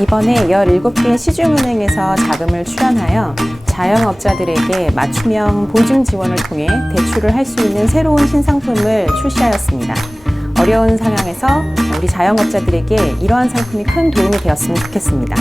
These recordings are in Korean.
이번에 17개 시중은행에서 자금을 출연하여 자영업자들에게 맞춤형 보증 지원을 통해 대출을 할 수 있는 새로운 신상품을 출시하였습니다. 어려운 상황에서 우리 자영업자들에게 이러한 상품이 큰 도움이 되었으면 좋겠습니다.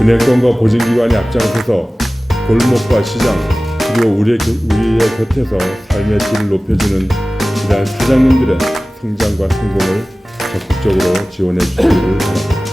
은행권과 보증기관이 앞장서서 골목과 시장 그리고 우리의, 교- 우리의 곁에서 삶의 질을 높여주는 이러한 사장님들의 성장과 성공을 적극적으로 지원해 주시기를 바랍니다.